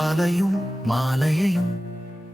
காலையும் மாலையையும்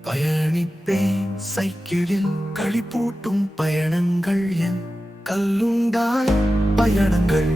பயணிப்பேன் சைக்கிளில் கழிப்பூட்டும் பயணங்கள் என் கல்லுண்டாய் பயணங்கள்.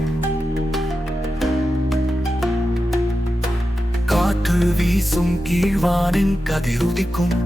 காற்று வீசும் கீழ்வானின் கதிருதிக்கும்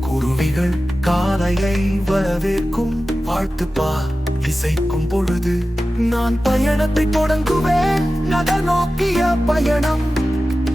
குருவிகள் காலையை வரவேற்கும் வாழ்த்துப்பா. இசைக்கும் பொழுது நான் பயணத்தை தொடங்குவேன். நகர் நோக்கிய பயணம்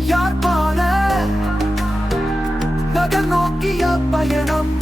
யாழ்ப்பாண நகர் நோக்கிய பயணம்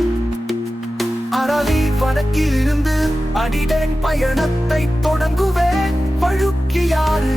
அரளி வடக்கில் இருந்து அடிடேன் பயணத்தை தொடங்குவேன். வழுக்கியாறு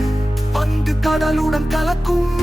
வந்து கடலுடன் கலக்கும்.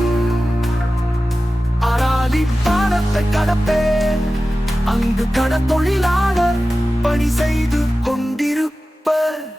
அராலி பாலத்தை கடப்பேன். அங்கு கடத்தொழிலாளர் பணி செய்து கொண்டிருப்பர்.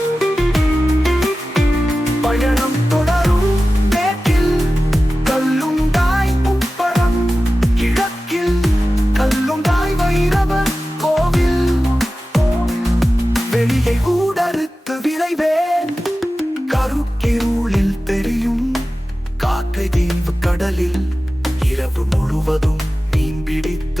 முழுவதும் மீன் பிடித்த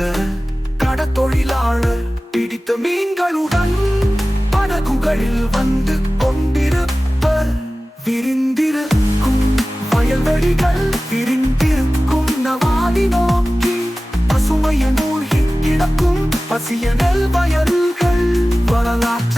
கடத்தொழிலாளர் பிடித்த மீன்களுடன் படகுகளில் வந்து கொண்டிருப்பர் விரிந்திருக்கும் வயல்வெளிகள் விரிந்திருக்கும் நவாதி நோக்கி பசுமைய மூழ்கி கிடக்கும் பசிய நெல் வயல்கள் வரலாற்றை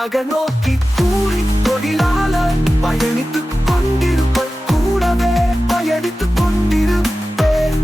நகர் நோக்கி கூலி தொழிலாளர் பயணித்துக் கொண்டிருப்பர். கூடவே பயணித்துக் கொண்டிருப்பேன்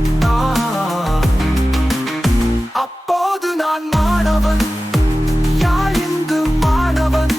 அப்போது நான் மாணவன் யார் இங்கு மாணவன்?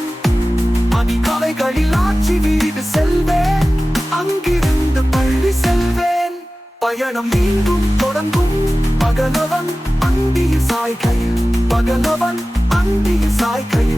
அதிகாலைகளில் ஆட்சி வீடு செல்வேன் அங்கிருந்து பள்ளி செல்வேன். பயணம் மீண்டும் தொடங்கும் பகலவன் அந்திய சாய்கையில் பகலவன் அந்திய சாய்கையில்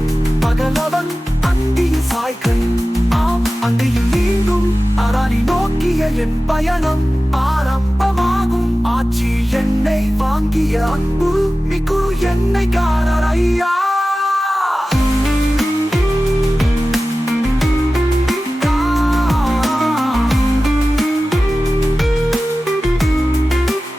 அவன் அந்திய சாய்கையில் ஆம் அந்தியில் நீங்கும் அரணி நோக்கிய என் பயணம். ஆரம்பமாகும் ஆட்சி என்னை வாங்கிய அன்பு. மிகு என்னை காரரையா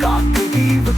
காக்கு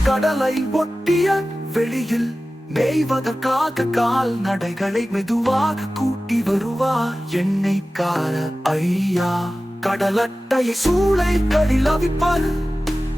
கடலை ஒட்டிய வெளியில் மேய்வதற்காக கால் நடைகளை மெதுவாக கூட்டி வருவார். எண்ணெய்க்கார ஐயா கடலட்டையை சூளைகளில் அவிப்பார்.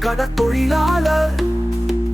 கடத்தொழிலாளர்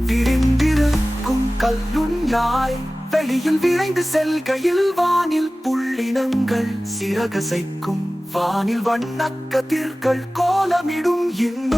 விரிந்திருக்கும் கல்லுஞ்சாய் வெளியில் விரைந்து செல்கையில் வானில் புள்ளினங்கள் சிறகசைக்கும் வானில் வண்ணக்கதிர்கள் கோலமிடும் இன்னும்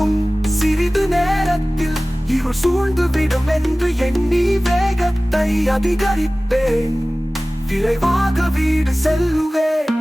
இருள் சூழ்ந்துவிடும் என்று எண்ணி வேகத்தை அதிகரிப்பேன் விரைவாக வீடு செல்லுவேன்.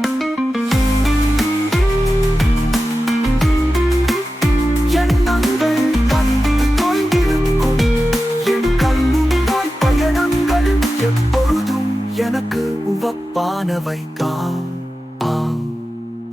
எனக்கு உவப்பானவை தான்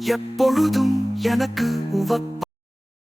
எப்பொழுதும் எனக்கு உவப்ப